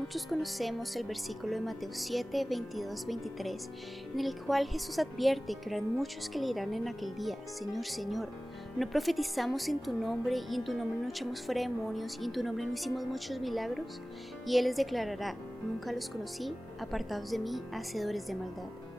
Muchos conocemos el versículo de Mateo 7, 22, 23, en el cual Jesús advierte que habrán muchos que le dirán en aquel día, Señor, Señor, ¿no profetizamos en tu nombre y en tu nombre no echamos fuera demonios y en tu nombre no hicimos muchos milagros? Y Él les declarará, nunca los conocí, apartados de mí, hacedores de maldad.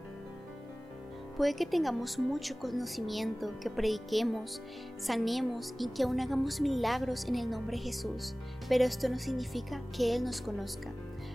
Puede que tengamos mucho conocimiento, que prediquemos, sanemos y que aún hagamos milagros en el nombre de Jesús, pero esto no significa que Él nos conozca.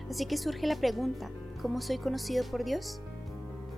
Así que surge la pregunta, ¿cómo soy conocido por Dios?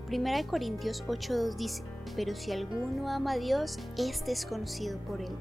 Primera de Corintios 8.2 dice, pero si alguno ama a Dios, éste es conocido por Él.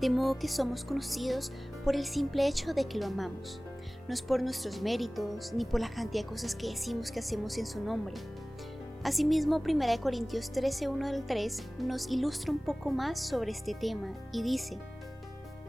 De modo que somos conocidos por el simple hecho de que lo amamos. No es por nuestros méritos, ni por la cantidad de cosas que decimos que hacemos en su nombre. Asimismo, 1 Corintios 13, 1 del 3 nos ilustra un poco más sobre este tema y dice,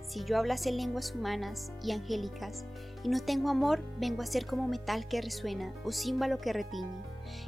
Si yo hablase lenguas humanas y angélicas y no tengo amor, vengo a ser como metal que resuena o címbalo que retiñe.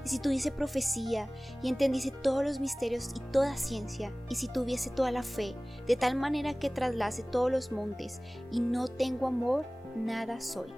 Y si tuviese profecía y entendiese todos los misterios y toda ciencia, y si tuviese toda la fe, de tal manera que traslase todos los montes, y no tengo amor, nada soy.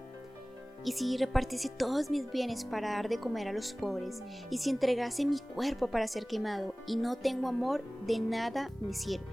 Y si repartiese todos mis bienes para dar de comer a los pobres, y si entregase mi cuerpo para ser quemado, y no tengo amor, de nada me sirve.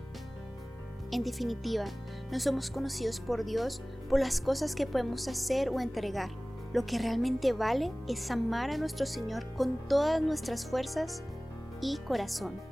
En definitiva, no somos conocidos por Dios por las cosas que podemos hacer o entregar. Lo que realmente vale es amar a nuestro Señor con todas nuestras fuerzas y corazón.